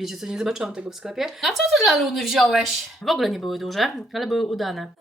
Wiecie co, nie zobaczyłam tego w sklepie. A co ty dla Luny wziąłeś? W ogóle nie były duże, ale były udane.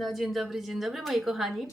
No, dzień dobry, dzień dobry moi kochani.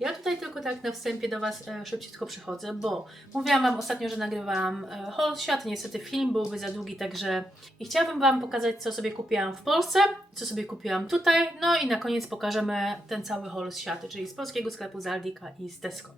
Ja tutaj tylko tak na wstępie do Was e, szybciutko przychodzę, bo mówiłam Wam ostatnio, że nagrywałam e, haul świat, niestety film byłby za długi, także i chciałabym Wam pokazać, co sobie kupiłam w Polsce, co sobie kupiłam tutaj, no i na koniec pokażemy ten cały haul światy, czyli z polskiego sklepu z Aldika i z Tesco.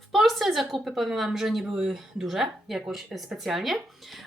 W Polsce zakupy powiem Wam, że nie były duże, jakoś e, specjalnie,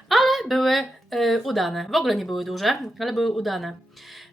ale były e, udane. W ogóle nie były duże, ale były udane.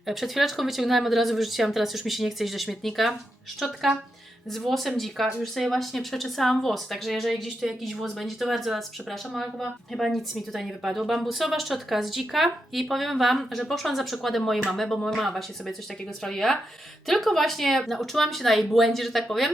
E, Przed chwileczką wyciągnąłem, od razu wyrzuciłam, teraz już mi się nie chce iść do śmietnika. Szczotka z włosem dzika. Już sobie właśnie przeczesałam włosy, także jeżeli gdzieś tu jakiś włos będzie, to bardzo Was przepraszam, ale chyba, chyba nic mi tutaj nie wypadło. Bambusowa szczotka z dzika i powiem Wam, że poszłam za przykładem mojej mamy, bo moja mama właśnie sobie coś takiego sprawiła. Tylko właśnie nauczyłam się na jej błędzie, że tak powiem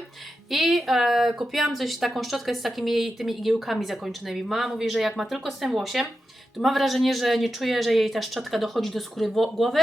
i e, kupiłam coś, taką szczotkę z takimi tymi igiełkami zakończonymi. Mama mówi, że jak ma tylko z tym włosiem, to ma wrażenie, że nie czuje, że jej ta szczotka dochodzi do skóry głowy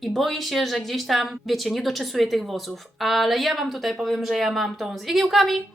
i boi się, że gdzieś tam, wiecie, nie doczesuje tych włosów. Ale ja Wam tutaj powiem, że ja mam tą z igiełkami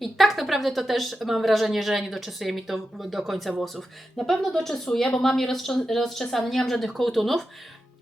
i tak naprawdę to też mam wrażenie, że nie doczesuje mi to do końca włosów. Na pewno doczesuje, bo mam je rozczesane, nie mam żadnych kołtunów.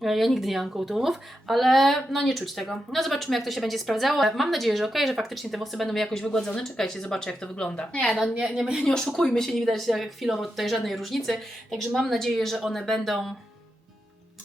E, Ja nigdy nie mam kołtunów, ale no nie czuć tego. No zobaczymy, jak to się będzie sprawdzało. Mam nadzieję, że okej, że faktycznie te włosy będą jakoś wygładzone. Czekajcie, zobaczę, jak to wygląda. Nie, no nie, nie, nie oszukujmy się, nie widać jak chwilowo tutaj żadnej różnicy. Także mam nadzieję, że one będą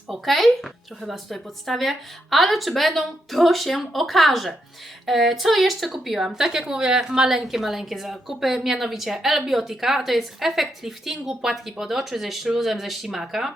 ok. Trochę Was tutaj podstawię, ale czy będą, to się okaże. E, co jeszcze kupiłam? Tak jak mówię, maleńkie, maleńkie zakupy, mianowicie L-Biotica, to jest efekt liftingu płatki pod oczy ze śluzem ze ślimaka.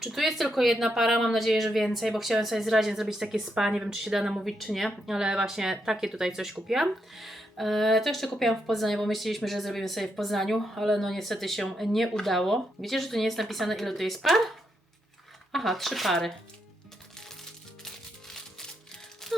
Czy tu jest tylko jedna para? Mam nadzieję, że więcej, bo chciałem sobie z Radzien zrobić takie spa, nie wiem czy się da namówić czy nie, ale właśnie takie tutaj coś kupiłam. E, to jeszcze kupiłam w Poznaniu, bo myśleliśmy, że zrobimy sobie w Poznaniu, ale no niestety się nie udało. Wiecie, że tu nie jest napisane ile to jest par? Aha, trzy pary.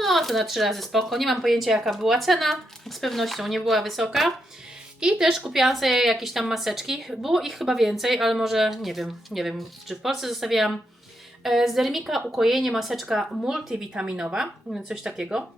No, to na trzy razy spoko. Nie mam pojęcia, jaka była cena. Z pewnością nie była wysoka. I też kupiłam sobie jakieś tam maseczki. Było ich chyba więcej, ale może nie wiem, nie wiem, czy w Polsce zostawiłam. E, Z Dermika ukojenie maseczka multivitaminowa, coś takiego.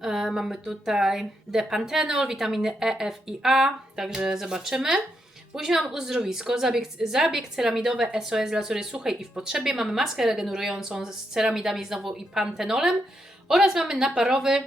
E, mamy tutaj depantenol, witaminy E, F i A, także zobaczymy. Później mam uzdrowisko, zabieg, zabieg ceramidowy SOS dla suchej i w potrzebie. Mamy maskę regenerującą z ceramidami znowu i pantenolem. Oraz mamy naparowy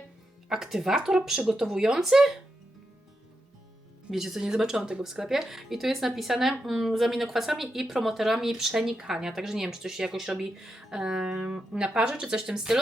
aktywator przygotowujący. Wiecie co, nie zobaczyłam tego w sklepie. I tu jest napisane mm, z aminokwasami i promotorami przenikania. Także nie wiem, czy to się jakoś robi em, na parze, czy coś w tym stylu.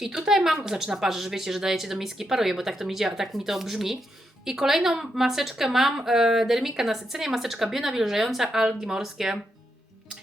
I tutaj mam, znaczy na parze, że wiecie, że dajecie do miski paruje, bo tak to mi działa, tak mi to brzmi. I kolejną maseczkę mam, e, dermika nasycenie, maseczka bionawilżająca, algi morskie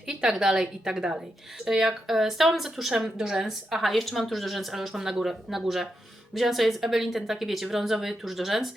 i tak dalej, i tak dalej. E, Jak e, stałam za tuszem do rzęs, aha, jeszcze mam tusz do rzęs, ale już mam na, górę, na górze. Wzięłam sobie z Evelyn ten taki, wiecie, brązowy tusz do rzęs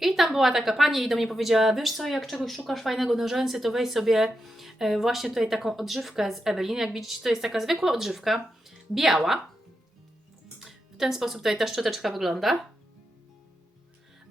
i tam była taka pani i do mnie powiedziała, wiesz co, jak czegoś szukasz fajnego na rzęsy, to weź sobie e, właśnie tutaj taką odżywkę z Evelyn. Jak widzicie, to jest taka zwykła odżywka, biała. W ten sposób tutaj ta szczoteczka wygląda.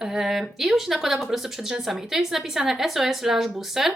E, I ją się nakłada po prostu przed rzęsami. I to jest napisane SOS Lash Booster.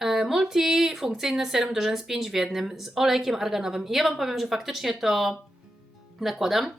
E, multifunkcyjne serum do rzęs 5 w jednym z olejkiem arganowym. I ja Wam powiem, że faktycznie to nakładam.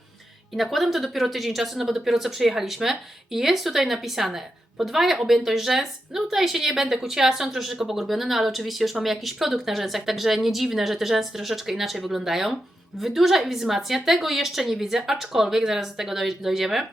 I nakładam to dopiero tydzień czasu, no bo dopiero co przyjechaliśmy. I jest tutaj napisane podwaja objętość rzęs. No tutaj się nie będę kłóciła, są troszeczkę pogrubione, no ale oczywiście już mamy jakiś produkt na rzęsach, także nie dziwne, że te rzęsy troszeczkę inaczej wyglądają. Wydłuża i wzmacnia, tego jeszcze nie widzę, aczkolwiek zaraz do tego doj- dojdziemy.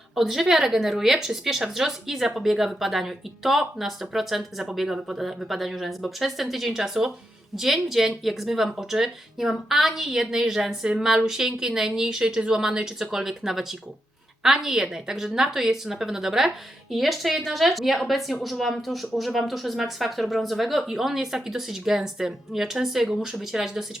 Odżywia, regeneruje, przyspiesza wzrost i zapobiega wypadaniu. I to na 100% zapobiega wypada- wypadaniu rzęs, bo przez ten tydzień czasu, dzień w dzień, jak zmywam oczy, nie mam ani jednej rzęsy malusieńkiej, najmniejszej, czy złamanej, czy cokolwiek na waciku. Ani jednej, także na to jest to na pewno dobre. I jeszcze jedna rzecz, ja obecnie używam, tusz, używam tuszu z Max Factor brązowego i on jest taki dosyć gęsty. Ja często jego muszę wycierać dosyć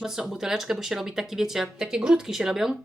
mocno o buteleczkę, bo się robi taki, wiecie, takie grudki się robią.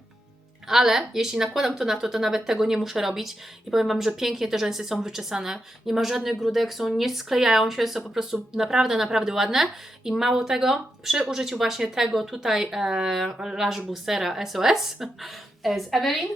Ale jeśli nakładam to na to, to nawet tego nie muszę robić i powiem Wam, że pięknie te rzęsy są wyczesane. Nie ma żadnych grudek, są, nie sklejają się, są po prostu naprawdę, naprawdę ładne. I mało tego, przy użyciu właśnie tego tutaj e, Lash Boostera SOS e, z Evelyn,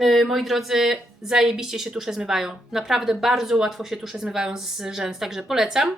e, moi drodzy, zajebiście się tusze zmywają. Naprawdę bardzo łatwo się tusze zmywają z rzęs, także polecam.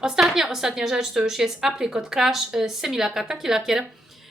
Ostatnia, ostatnia rzecz to już jest Apricot Crush e, Semilaka, taki lakier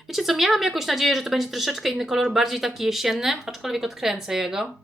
Wiecie co, miałam jakąś nadzieję, że to będzie troszeczkę inny kolor, bardziej taki jesienny, aczkolwiek odkręcę jego.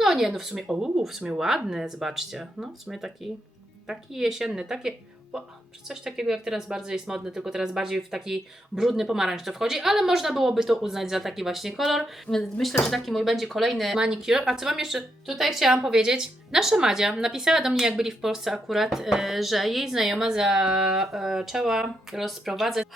No nie, no w sumie, uuu, w sumie ładny, zobaczcie. No w sumie taki, taki jesienny, takie, coś takiego jak teraz bardzo jest modne, tylko teraz bardziej w taki brudny pomarańcz to wchodzi, ale można byłoby to uznać za taki właśnie kolor. Myślę, że taki mój będzie kolejny manicure. A co Wam jeszcze tutaj chciałam powiedzieć? Nasza Madzia napisała do mnie, jak byli w Polsce akurat, e, że jej znajoma zaczęła rozprowadzać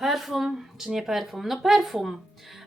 perfum, czy nie perfum? No perfum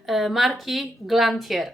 e, marki Glantier.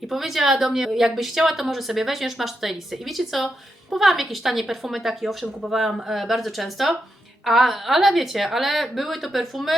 I powiedziała do mnie, jakbyś chciała, to może sobie weźmiesz, masz tutaj listę. I wiecie co? Kupowałam jakieś tanie perfumy, takie owszem, kupowałam e, bardzo często, a, ale wiecie, ale były to perfumy,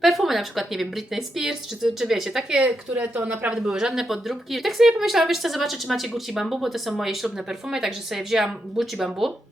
perfumy na przykład, nie wiem, Britney Spears, czy, czy wiecie, takie, które to naprawdę były żadne poddróbki. I tak sobie pomyślałam, wiesz co, zobaczę, czy macie Gucci Bamboo, bo to są moje ślubne perfumy, także sobie wzięłam Gucci Bamboo.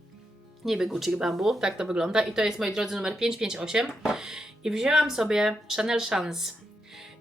Niby Gucci Bamboo, tak to wygląda. I to jest, moi drodzy, numer 558. I wzięłam sobie Chanel Chance.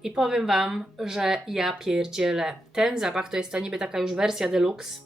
I powiem Wam, że ja pierdzielę. Ten zapach to jest ta niby taka już wersja deluxe.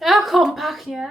Jak on pachnie!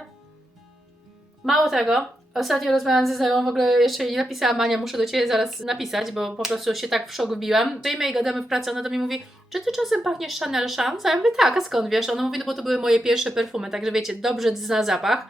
Mało tego, ostatnio rozmawiałam ze znajomą, w ogóle jeszcze jej nie napisałam, Ania, muszę do Ciebie zaraz napisać, bo po prostu się tak w szok wbiłam. Stoimy i gadamy w pracy, ona do mnie mówi, czy Ty czasem pachniesz Chanel Chance? A ja mówię, tak, a skąd wiesz? Ona mówi, no bo to były moje pierwsze perfumy, także wiecie, dobrze zna zapach.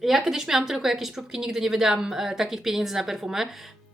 Ja kiedyś miałam tylko jakieś próbki, nigdy nie wydałam e, takich pieniędzy na perfumy,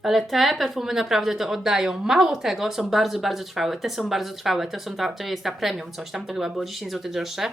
ale te perfumy naprawdę to oddają. Mało tego, są bardzo, bardzo trwałe. Te są bardzo trwałe, to, są ta, to jest ta premium coś tam, to chyba było 10 zł droższe.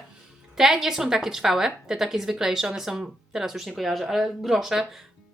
Te nie są takie trwałe, te takie zwyklejsze, one są, teraz już nie kojarzę, ale grosze,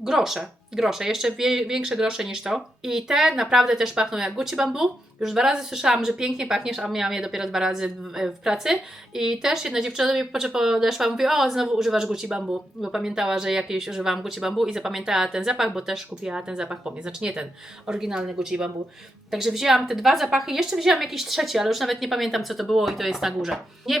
grosze, grosze, jeszcze wie, większe grosze niż to. I te naprawdę też pachną jak Gucci Bamboo. Już dwa razy słyszałam, że pięknie pachniesz, a miałam je dopiero dwa razy w, w pracy. I też jedna dziewczyna do mnie po- podeszła i mówi, o znowu używasz Gucci Bamboo, bo pamiętała, że jakieś używałam Gucci Bamboo i zapamiętała ten zapach, bo też kupiła ten zapach po mnie, znaczy nie ten oryginalny Gucci Bamboo. Także wzięłam te dwa zapachy, jeszcze wzięłam jakiś trzeci, ale już nawet nie pamiętam co to było i to jest na górze. Nie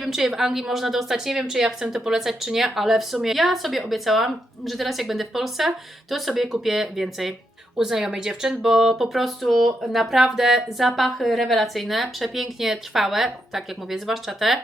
wiem, czy je w Anglii można dostać, nie wiem, czy ja chcę to polecać, czy nie, ale w sumie ja sobie obiecałam, że teraz jak będę w Polsce, to sobie kupię więcej u znajomych dziewczyn, bo po prostu naprawdę zapachy rewelacyjne, przepięknie trwałe, tak jak mówię, zwłaszcza te.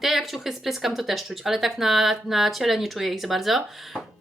Te jak ciuchy spryskam to też czuć, ale tak na, na ciele nie czuję ich za bardzo.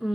Yy,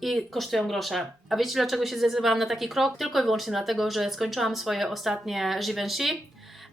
I kosztują grosze. A wiecie dlaczego się zdecydowałam na taki krok? Tylko i wyłącznie dlatego, że skończyłam swoje ostatnie Givenchy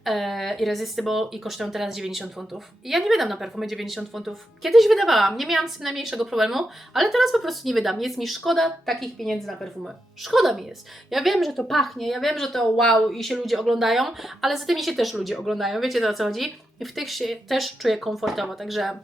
e, Irresistible i kosztują teraz 90 funtów. Ja nie wydam na perfumy 90 funtów. Kiedyś wydawałam, nie miałam z tym najmniejszego problemu, ale teraz po prostu nie wydam. Jest mi szkoda takich pieniędzy na perfumy. Szkoda mi jest. Ja wiem, że to pachnie, ja wiem, że to wow i się ludzie oglądają, ale za tymi się też ludzie oglądają. Wiecie o co chodzi? I w tych się też czuję komfortowo, także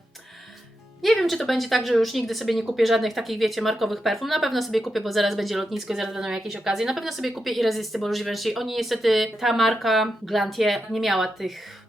nie wiem, czy to będzie tak, że już nigdy sobie nie kupię żadnych takich, wiecie, markowych perfum. Na pewno sobie kupię, bo zaraz będzie lotnisko i zaraz będą jakieś okazje. Na pewno sobie kupię Irresistible Givenchy. Oni niestety, ta marka Glantier nie miała tych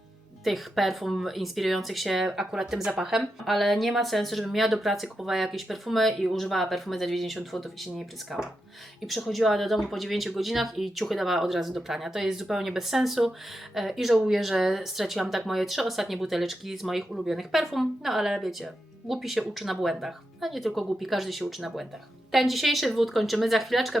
tych perfum inspirujących się akurat tym zapachem, ale nie ma sensu, żebym ja do pracy kupowała jakieś perfumy i używała perfumy za 90 funtów i się nie pryskała. I przychodziła do domu po 9 godzinach i ciuchy dawała od razu do prania. To jest zupełnie bez sensu e, i żałuję, że straciłam tak moje trzy ostatnie buteleczki z moich ulubionych perfum, no ale wiecie, głupi się uczy na błędach. A nie tylko głupi, każdy się uczy na błędach. Ten dzisiejszy wód kończymy, za chwileczkę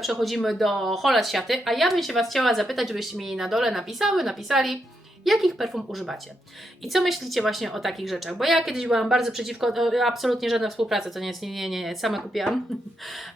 przechodzimy do hola siaty, a ja bym się Was chciała zapytać, żebyście mi na dole napisały, napisali, jakich perfum używacie. I co myślicie właśnie o takich rzeczach? Bo ja kiedyś byłam bardzo przeciwko, to absolutnie żadna współpraca, to nie jest, nie, nie, nie, sama kupiłam.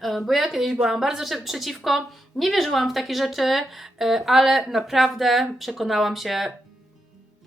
E, Bo ja kiedyś byłam bardzo prze- przeciwko, nie wierzyłam w takie rzeczy, e, ale naprawdę przekonałam się,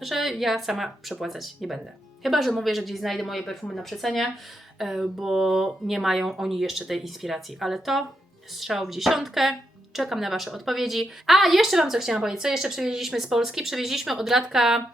że ja sama przepłacać nie będę. Chyba, że mówię, że gdzieś znajdę moje perfumy na przecenie, e, bo nie mają oni jeszcze tej inspiracji. Ale to strzał w dziesiątkę. Czekam na Wasze odpowiedzi. A, jeszcze Wam co chciałam powiedzieć. Co jeszcze przywieźliśmy z Polski? Przywieźliśmy od Radka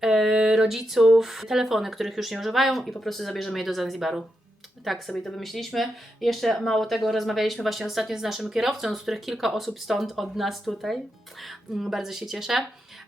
e, rodziców telefony, których już nie używają i po prostu zabierzemy je do Zanzibaru. Tak sobie to wymyśliliśmy. Jeszcze mało tego, rozmawialiśmy właśnie ostatnio z naszym kierowcą, z których kilka osób stąd od nas tutaj. Mm, Bardzo się cieszę.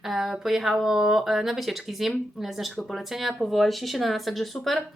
E, pojechało e, na wycieczki z nim, z naszego polecenia. Powołaliście się na nas, także super.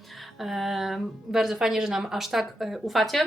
Bardzo fajnie, że nam aż tak ufacie.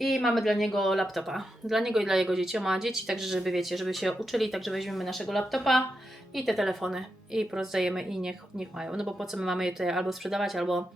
I mamy dla niego laptopa. Dla niego i dla jego dzieci. Ma dzieci, także żeby wiecie, żeby się uczyli, także weźmiemy naszego laptopa i te telefony i porozdajemy i niech, niech mają. No bo po co my mamy je albo sprzedawać, albo,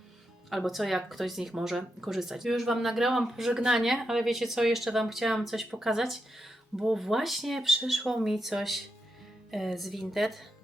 albo co, jak ktoś z nich może korzystać. Już Wam nagrałam pożegnanie, ale wiecie co, jeszcze Wam chciałam coś pokazać, bo właśnie przyszło mi coś e, z Vinted.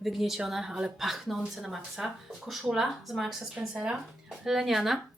Wygniecione, ale pachnące na maksa. Koszula z Maxa Spencera, leniana.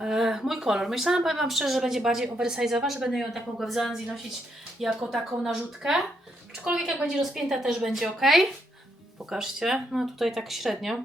E, mój kolor. Myślałam, powiem Wam szczerze, że będzie bardziej oversize'owa, że będę ją tak mogła w Zanzi nosić jako taką narzutkę. Aczkolwiek jak będzie rozpięta też będzie ok. Pokażcie. No tutaj tak średnio.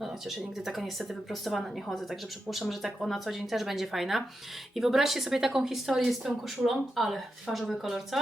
No, Chociaż ja nigdy taka niestety wyprostowana nie chodzę, także przypuszczam, że tak ona co dzień też będzie fajna. I wyobraźcie sobie taką historię z tą koszulą, ale twarzowy kolor, co?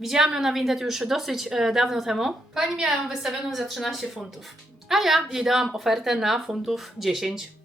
Widziałam ją na Vinted już dosyć e, dawno temu. Pani miała ją wystawioną za 13 funtów. A ja jej dałam ofertę na funtów 10.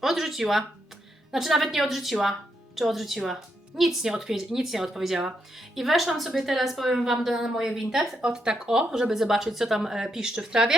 Odrzuciła. Znaczy nawet nie odrzuciła. Czy odrzuciła? Nic nie, nic nie odpowiedziała. I weszłam sobie teraz, powiem Wam, na moje Vinted, od tak o, żeby zobaczyć, co tam e, piszczy w trawie.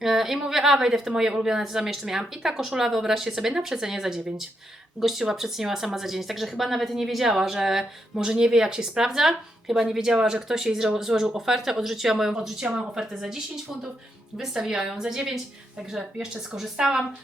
E, I mówię, a wejdę w te moje ulubione, co tam miałam. I ta koszula, wyobraźcie sobie, na przecenie za 9. Gościła przeceniła sama za 9, także chyba nawet nie wiedziała, że może nie wie, jak się sprawdza. Chyba nie wiedziała, że ktoś jej złożył ofertę, odrzuciła moją, odrzuciła moją ofertę za 10 funtów, wystawiła ją za 9, także jeszcze skorzystałam.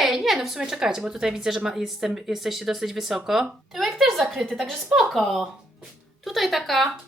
Ej, nie, no w sumie czekajcie, bo tutaj widzę, że ma, jestem, jesteście dosyć wysoko. Tyłek też zakryty, także spoko. Tutaj taka,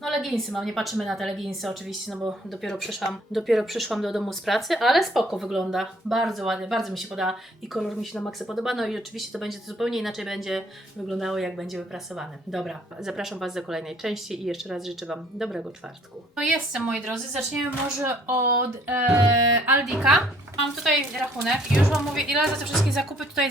no leginsy mam, nie patrzymy na te leginsy oczywiście, no bo dopiero przyszłam, dopiero przyszłam do domu z pracy, ale spoko wygląda. Bardzo ładnie, bardzo mi się podoba i kolor mi się na maksa podoba, no i oczywiście to będzie to zupełnie inaczej będzie wyglądało, jak będzie wyprasowany. Dobra, zapraszam Was do kolejnej części i jeszcze raz życzę Wam dobrego czwartku. No jestem, moi drodzy, zaczniemy może od e, Aldika. Mam tutaj rachunek i już Wam mówię, ile za te wszystkie zakupy tutaj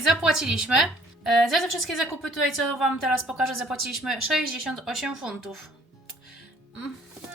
zapłaciliśmy. E, za te wszystkie zakupy tutaj, co Wam teraz pokażę, zapłaciliśmy 68 funtów.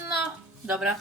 No, dobra.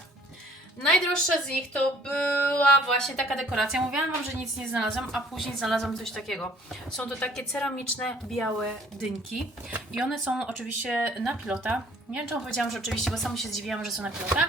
Najdroższa z nich to była właśnie taka dekoracja. Mówiłam Wam, że nic nie znalazłam, a później znalazłam coś takiego. Są to takie ceramiczne, białe dynki i one są oczywiście na pilota. Nie wiem, czemu powiedziałam, że oczywiście, bo sama się zdziwiłam, że są na pilota.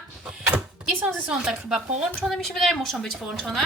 I są ze sobą tak chyba połączone, mi się wydaje, muszą być połączone.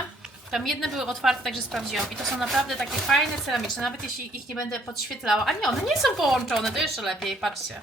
Tam jedne były otwarte, także sprawdziłam. I to są naprawdę takie fajne, ceramiczne, nawet jeśli ich nie będę podświetlała. A nie, one nie są połączone, to jeszcze lepiej, patrzcie.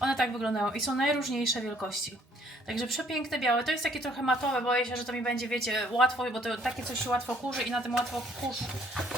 One tak wyglądają i są najróżniejsze wielkości. Także przepiękne białe. To jest takie trochę matowe, boję się, że to mi będzie, wiecie, łatwo, bo to takie coś się łatwo kurzy i na tym łatwo kurz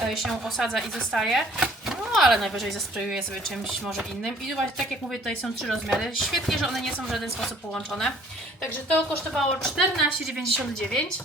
e, się osadza i zostaje. No ale najwyżej zasprayuję sobie czymś może innym. I właśnie, tak jak mówię, tutaj są trzy rozmiary. Świetnie, że one nie są w żaden sposób połączone. Także to kosztowało 14,99.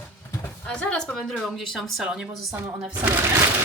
A zaraz powędrują gdzieś tam w salonie, bo zostaną one w salonie.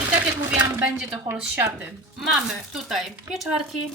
I tak jak mówiłam, będzie to hol z siaty. Mamy tutaj pieczarki,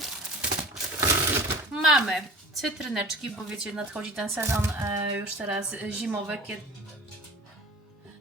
Mamy cytryneczki, bo wiecie, nadchodzi ten sezon e, już teraz zimowy, kiedy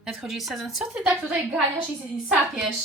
nadchodzi sezon. Co ty tak tutaj ganiasz i, i sapiesz?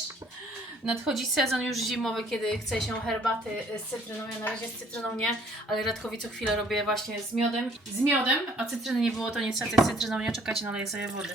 Nadchodzi sezon już zimowy, kiedy chce się herbaty z cytryną. Ja na razie z cytryną nie, ale Radkowi co chwilę robię właśnie z miodem. Z miodem, a cytryny nie było, to niestety z cytryną nie czekajcie, naleję sobie wody.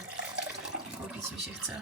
Pić mi się chce.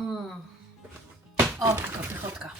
Mm. O, tylko pychotka.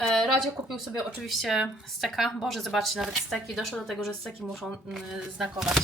E, kupił sobie oczywiście steka. Boże, zobaczcie, nawet steki. Doszło do tego, że steki muszą mm, znakować.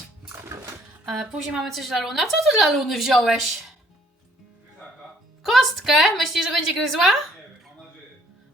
E, później mamy coś dla Luny. A co ty dla Luny wziąłeś? Kostkę? Myślisz, że będzie gryzła?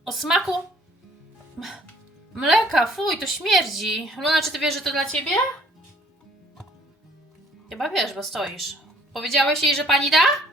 O smaku? Mleka, fuj, to śmierdzi. Luna, czy ty wiesz, że to dla ciebie? Chyba wiesz, bo stoisz. Powiedziałeś jej, że pani da?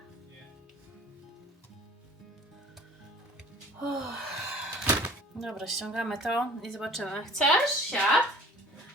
Dobra, ściągamy to i zobaczymy. Chcesz? Siad?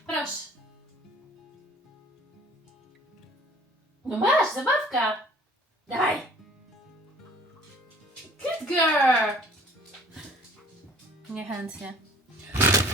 Proszę. No masz, zabawka. Daj. Good girl. Niechętnie.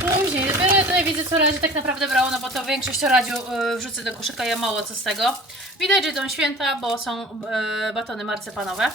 Później, dopiero ja tutaj widzę, co Radziu tak naprawdę brało, no bo to większość Radziu y, wrzucę do koszyka, ja mało co z tego. Widać, że to święta, bo są y, batony marcepanowe.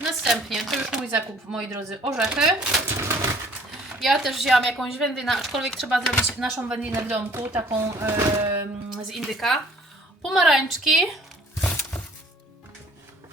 Następnie, to już mój zakup, moi drodzy, orzechy. Ja też wzięłam jakąś wędlinę, aczkolwiek trzeba zrobić naszą wędlinę w domku, taką em, z indyka. Pomarańczki.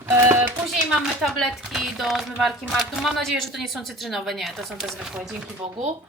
E, później mamy tabletki do zmywarki Magnum. Mam nadzieję, że to nie są cytrynowe. Nie, to są te zwykłe, dzięki Bogu.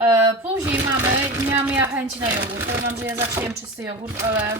E, później mamy, nie mam ja chęci na jogurt. Powiem, że ja zawsze jem czysty jogurt, ale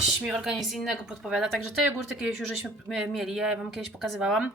coś mi organizm innego podpowiada. Także te jogurty kiedyś już żeśmy mieli, ja Wam kiedyś pokazywałam.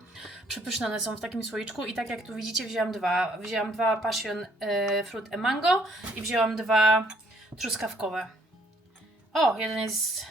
Przepyszne one są w takim słoiczku i tak jak tu widzicie wzięłam dwa. Wzięłam dwa passion e, fruit e mango i wzięłam dwa truskawkowe. O, jeden jest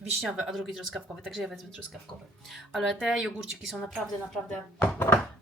wiśniowy, a drugi truskawkowy, także ja wezmę truskawkowy. Ale te jogurciki są naprawdę, naprawdę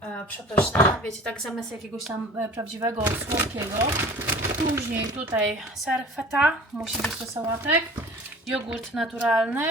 E, przepyszne. Wiecie, tak zamiast jakiegoś tam e, prawdziwego słodkiego. Później tutaj ser feta, musi być do sałatek. Jogurt naturalny.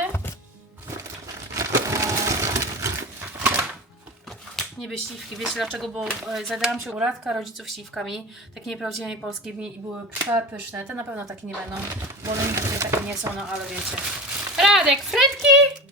Niby śliwki. Wiecie dlaczego? Bo e, zadałam się u Radka rodziców śliwkami, takimi prawdziwymi polskimi i były przepyszne. Te na pewno takie nie będą, bo one nigdy takie nie są, no ale wiecie. Radek, frytki!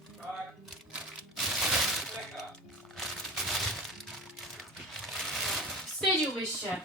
Wstydziłbyś się.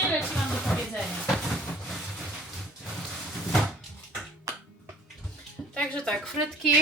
Tyle ci mam do Także tak, frytki.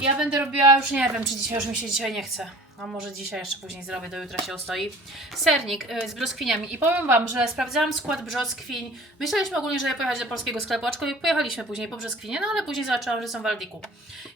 Ja będę robiła, już nie wiem, czy dzisiaj już mi się dzisiaj nie chce. A może dzisiaj jeszcze później zrobię, do jutra się ostoi. Sernik y, z brzoskwiniami. I powiem Wam, że sprawdzałam skład brzoskwiń. Myśleliśmy ogólnie, że pojechać do polskiego sklepu, aczkolwiek pojechaliśmy później po brzoskwinie, no ale później zobaczyłam, że są w Aldiku.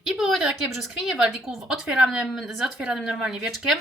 I były to takie brzoskwinie w Aldiku w otwieranym, z otwieranym normalnie wieczkiem.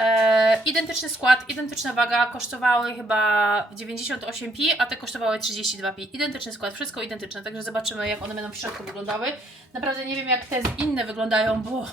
E, identyczny skład, identyczna waga, kosztowały chyba 98pi, a te kosztowały 32pi. Identyczny skład, wszystko identyczne, także zobaczymy jak one będą w środku wyglądały. Naprawdę nie wiem jak te inne wyglądają, bo,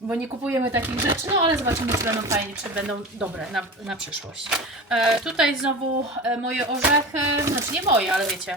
bo nie kupujemy takich rzeczy, no ale zobaczymy czy będą fajnie, czy będą dobre na, na przyszłość. E, tutaj znowu e, moje orzechy, znaczy nie moje, ale wiecie,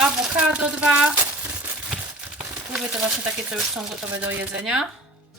awokado dwa. Lubię to właśnie takie, co już są gotowe do jedzenia.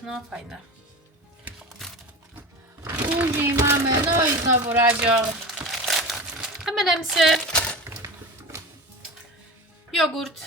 No fajne. Później mamy, no i znowu radio. M&M'sy. Jogurt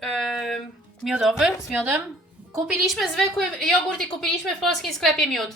em, miodowy z miodem. Kupiliśmy zwykły jogurt i kupiliśmy w polskim sklepie miód.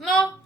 No.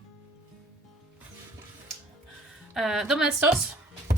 E, Domestos.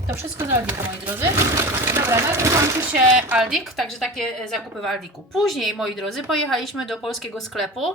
To wszystko z Aldika, moi drodzy. Dobra, najpierw kończy się Aldik, także takie zakupy w Aldiku. Później, moi drodzy, pojechaliśmy do polskiego sklepu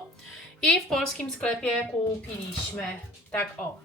i w polskim sklepie kupiliśmy tak o.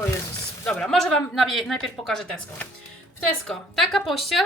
O Jezus. Dobra, może Wam najpierw pokażę Tesco. W Tesco taka pościel,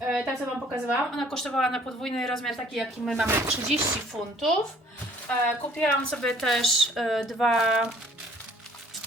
e, ta co Wam pokazywałam, ona kosztowała na podwójny rozmiar taki jaki my mamy 30 funtów. E, kupiłam sobie też e, dwa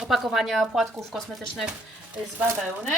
opakowania płatków kosmetycznych z bawełny.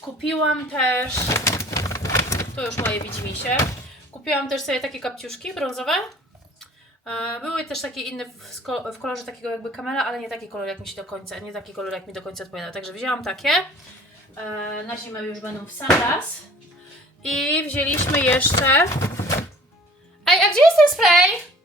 Kupiłam też, to już moje widzimisię, kupiłam też sobie takie kapciuszki brązowe. E, Były też takie inne w, kolorze takiego jakby kamela, ale nie taki kolor jak mi się do końca, nie taki kolor jak mi do końca odpowiadał. Także wzięłam takie. E, Na zimę już będą w sam raz. I wzięliśmy jeszcze. Ej, a gdzie jest ten spray?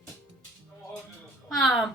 A,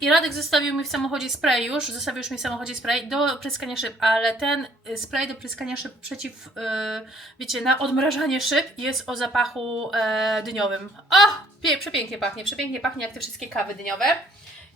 i Radek zostawił mi w samochodzie spray już, zostawił już mi w samochodzie spray do pryskania szyb, ale ten y, spray do pryskania szyb przeciw, y, wiecie, na odmrażanie szyb jest o zapachu e, dyniowym. O, przepięknie pachnie, przepięknie pachnie jak te wszystkie kawy dyniowe.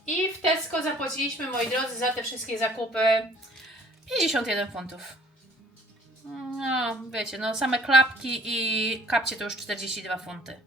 I w Tesco zapłaciliśmy, moi drodzy, za te wszystkie zakupy 51 funtów. No, wiecie, no same klapki i kapcie to już 42 funty.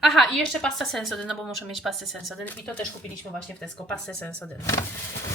Aha, i jeszcze pasta Sensodyne, no bo muszę mieć pastę Sensodyne i to też kupiliśmy właśnie w Tesco, pastę Sensodyne.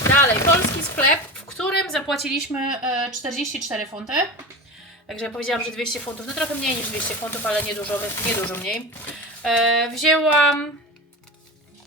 Dalej, polski sklep, w którym zapłaciliśmy e, 44 funty. Także ja powiedziałam, że 200 funtów, no trochę mniej niż 200 funtów, ale nie dużo, nie dużo mniej. E, wzięłam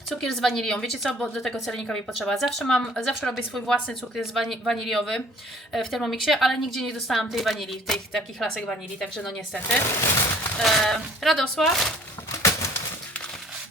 cukier z wanilią. Wiecie co, bo do tego sernika mi potrzeba. Zawsze mam, zawsze robię swój własny cukier z wani waniliowy e, w Thermomixie, ale nigdzie nie dostałam tej wanilii, tych takich lasek wanilii, także no niestety. E, Radosław.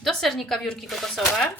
Do sernika wiórki kokosowe.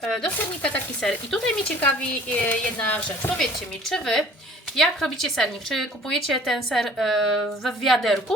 E, Do sernika taki ser. I tutaj mnie ciekawi e, jedna rzecz. Powiedzcie mi, czy wy, jak robicie sernik? Czy kupujecie ten ser we wiaderku?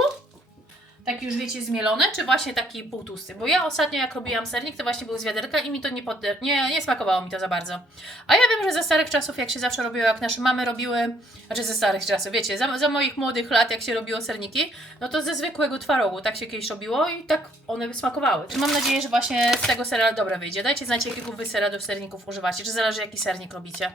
Taki już wiecie, zmielony, czy właśnie taki półtusty? Bo ja ostatnio jak robiłam sernik, to właśnie był z wiaderka i mi to nie, pod... nie, nie smakowało mi to za bardzo. A ja wiem, że ze starych czasów, jak się zawsze robiło, jak nasze mamy robiły, znaczy ze starych czasów, wiecie, za, za moich młodych lat, jak się robiło serniki, no to ze zwykłego twarogu tak się kiedyś robiło i tak one smakowały. Mam nadzieję, że właśnie z tego sera dobre wyjdzie. Dajcie znać, jakiego wy sera do serników używacie, czy zależy jaki sernik robicie.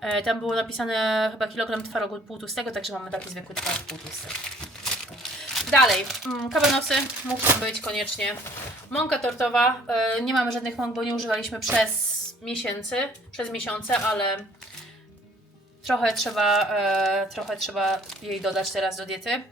E, tam było napisane chyba kilogram twarogu półtustego, także mamy taki zwykły twaróg półtusty. Dalej, mm, kabanosy muszą być koniecznie. Mąka tortowa, e, nie mamy żadnych mąk, bo nie używaliśmy przez miesięcy, przez miesiące, ale trochę trzeba, e, trochę trzeba jej dodać teraz do diety.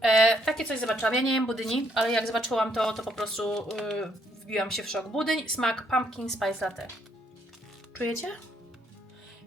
E, takie coś zobaczyłam, ja nie jem budyni, ale jak zobaczyłam to, to po prostu wbiłam się w szok. Budyń, smak pumpkin spice latte. Czujecie?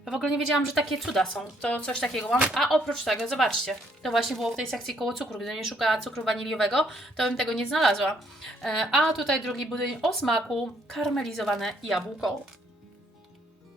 Ja w ogóle nie wiedziałam, że takie cuda są. To coś takiego mam. A oprócz tego, zobaczcie, to właśnie było w tej sekcji koło cukru. Gdybym nie szukała cukru waniliowego, to bym tego nie znalazła. E, A tutaj drugi budyń o smaku karmelizowane jabłko.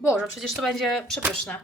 Boże, przecież to będzie przepyszne.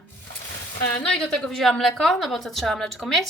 E, No i do tego wzięłam mleko, no bo to trzeba mleczko mieć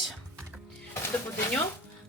do budyniu.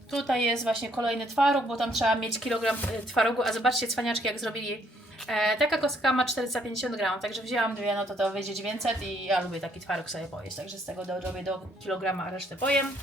Tutaj jest właśnie kolejny twaróg, bo tam trzeba mieć kilogram e, twarogu, a zobaczcie cwaniaczki jak zrobili. E, taka kostka ma 450 gram, także wzięłam dwie, no to to wyjdzie 900 i ja lubię taki twaróg sobie pojeść, także z tego dorobię do kilograma, a resztę pojem.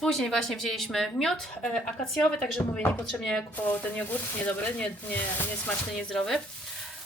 Później właśnie wzięliśmy miód e, akacjowy, także mówię niepotrzebnie kupował ten jogurt, niedobry, nie, nie, niesmaczny, niezdrowy.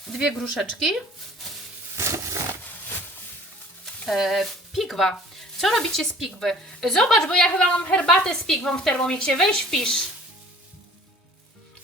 Dwie gruszeczki. E, pigwa. Co robicie z pigwy? Zobacz, bo ja chyba mam herbatę z pigwą w termomiksie. Weź wpisz.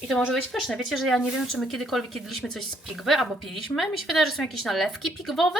I to może być pyszne. Wiecie, że ja nie wiem, czy my kiedykolwiek jedliśmy coś z pigwy, albo piliśmy. Mi się wydaje, że są jakieś nalewki pigwowe.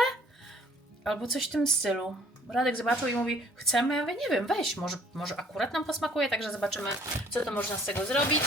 Albo coś w tym stylu. Radek zobaczył i mówi, chcemy? Ja mówię, nie wiem, weź, może, może akurat nam posmakuje, także zobaczymy, co to można z tego zrobić.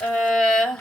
Eee,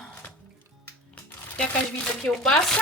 jakaś widzę kiełbasa.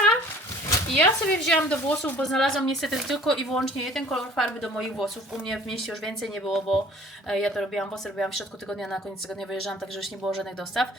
I ja sobie wzięłam do włosów, bo znalazłam niestety tylko i wyłącznie jeden kolor farby do moich włosów. U mnie w mieście już więcej nie było, bo e, ja to robiłam, włosy robiłam w środku tygodnia, na koniec tygodnia wyjeżdżałam, także już nie było żadnych dostaw.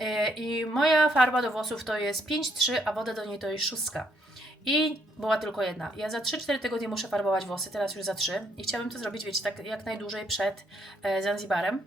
E, I moja farba do włosów to jest 5,3, a woda do niej to jest szóstka. I była tylko jedna. Ja za 3-4 tygodnie muszę farbować włosy, teraz już za 3. I chciałabym to zrobić, wiecie, tak jak najdłużej przed e, Zanzibarem.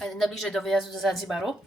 E, Najbliżej do wyjazdu do Zanzibaru.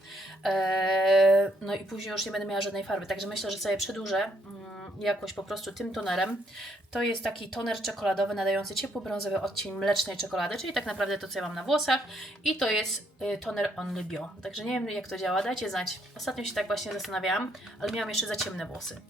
E, no i później już nie będę miała żadnej farby, także myślę, że sobie przedłużę mm, jakoś po prostu tym tonerem. To jest taki toner czekoladowy nadający ciepły brązowy odcień mlecznej czekolady, czyli tak naprawdę to, co ja mam na włosach. I to jest y, toner Only Bio. Także nie wiem, jak to działa, dajcie znać. Ostatnio się tak właśnie zastanawiałam, ale miałam jeszcze za ciemne włosy.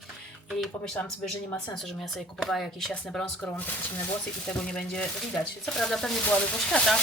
I pomyślałam sobie, że nie ma sensu, żebym ja sobie kupowała jakiś jasny brąz, skoro mam takie ciemne włosy i tego nie będzie widać. Co prawda pewnie byłaby po świata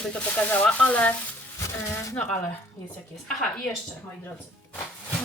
i by to pokazała, ale y, no ale jest jak jest. Aha, i jeszcze, moi drodzy.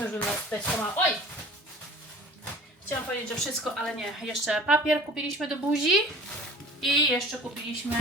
Już bym was tutaj. Oj! Chciałam powiedzieć, że wszystko, ale nie. Jeszcze papier kupiliśmy do buzi i jeszcze kupiliśmy.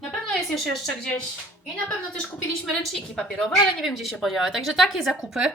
Na pewno jest jeszcze, gdzieś. I na pewno też kupiliśmy ręczniki papierowe, ale nie wiem gdzie się podziały. Także takie zakupy.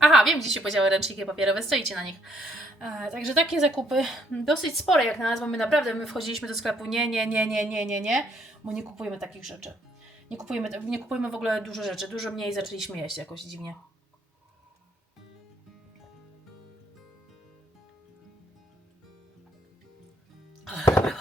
Aha, wiem gdzie się podziały ręczniki papierowe, stoicie na nich. E, także takie zakupy dosyć spore jak na nas, bo my naprawdę my wchodziliśmy do sklepu nie, nie, nie, nie, nie, nie, nie, bo nie kupujemy takich rzeczy. Nie kupujemy, nie kupujemy w ogóle dużo rzeczy, dużo mniej zaczęliśmy jeść jakoś dziwnie. Dobra.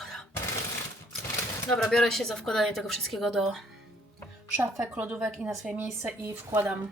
Dobra, biorę się za wkładanie tego wszystkiego do szafek, lodówek i na swoje miejsce i wkładam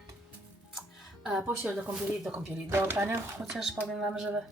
e, pościel do kąpieli, do kąpieli, do prania. Chociaż powiem Wam, że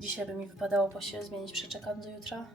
dzisiaj by mi wypadało pościel zmienić, przeczekam do jutra.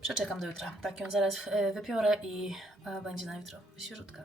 Przeczekam do jutra. Tak ją zaraz e, wypiorę i e, będzie na jutro świeżutka.